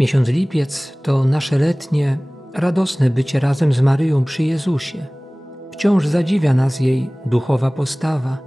Miesiąc lipiec to nasze letnie, radosne bycie razem z Maryją przy Jezusie. Wciąż zadziwia nas jej duchowa postawa.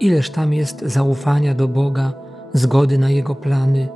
Ileż tam jest zaufania do Boga, zgody na Jego plany,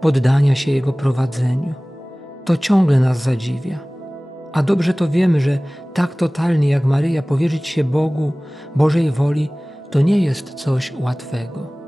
poddania się Jego prowadzeniu. To ciągle nas zadziwia. A dobrze to wiemy, że tak totalnie jak Maryja powierzyć się Bogu, Bożej woli, to nie jest coś łatwego.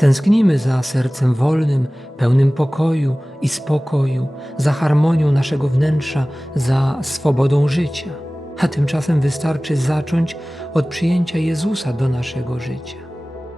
Tęsknimy za sercem wolnym, pełnym pokoju i spokoju, za harmonią naszego wnętrza, za swobodą życia. A tymczasem wystarczy zacząć od przyjęcia Jezusa do naszego życia.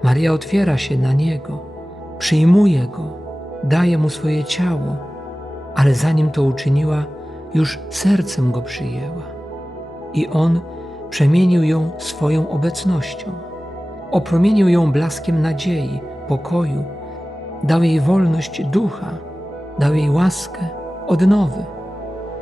Maria otwiera się na Niego, przyjmuje Go, daje Mu swoje ciało, ale zanim to uczyniła, już sercem Go przyjęła. I On przemienił ją swoją obecnością, opromienił ją blaskiem nadziei, pokoju, dał jej wolność ducha, dał jej łaskę, odnowy.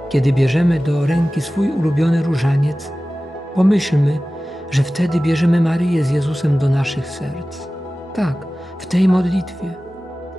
Kiedy bierzemy do ręki swój ulubiony różaniec, pomyślmy, że wtedy bierzemy Maryję z Jezusem do naszych serc. Tak, w tej modlitwie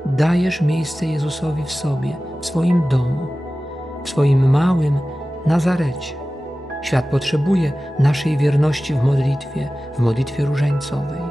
dajesz miejsce Jezusowi w sobie, w swoim domu, w swoim małym Nazarecie. Świat potrzebuje naszej wierności w modlitwie, w modlitwie różańcowej.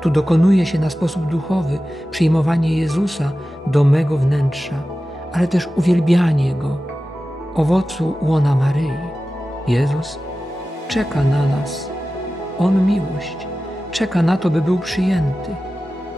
Tu dokonuje się na sposób duchowy przyjmowanie Jezusa do mego wnętrza, ale też uwielbianie Go, owocu łona Maryi. Jezus czeka na nas. On miłość. Czeka na to, by był przyjęty,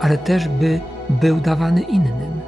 ale też by był dawany innym.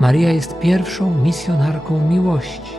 Maria jest pierwszą misjonarką miłości,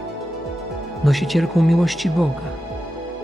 nosicielką miłości Boga.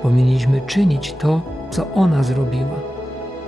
Powinniśmy czynić to, co ona zrobiła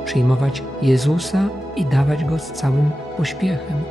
przyjmować Jezusa i dawać Go z całym pośpiechem.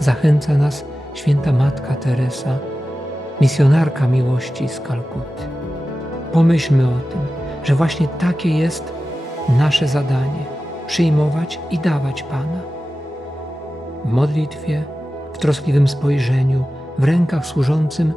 Zachęca nas święta Matka Teresa, misjonarka miłości z Kalkuty. Pomyślmy o tym, że właśnie takie jest nasze zadanie przyjmować i dawać Pana. W modlitwie, w troskliwym spojrzeniu, w rękach służącym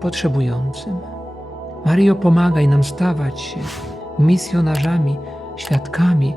potrzebującym. Mario, pomagaj nam stawać się misjonarzami, świadkami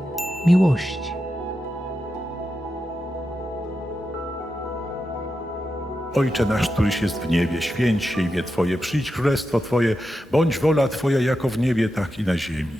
miłości. Ojcze nasz, któryś jest w niebie, święć się imię Twoje, przyjdź królestwo Twoje, bądź wola Twoja jako w niebie, tak i na ziemi.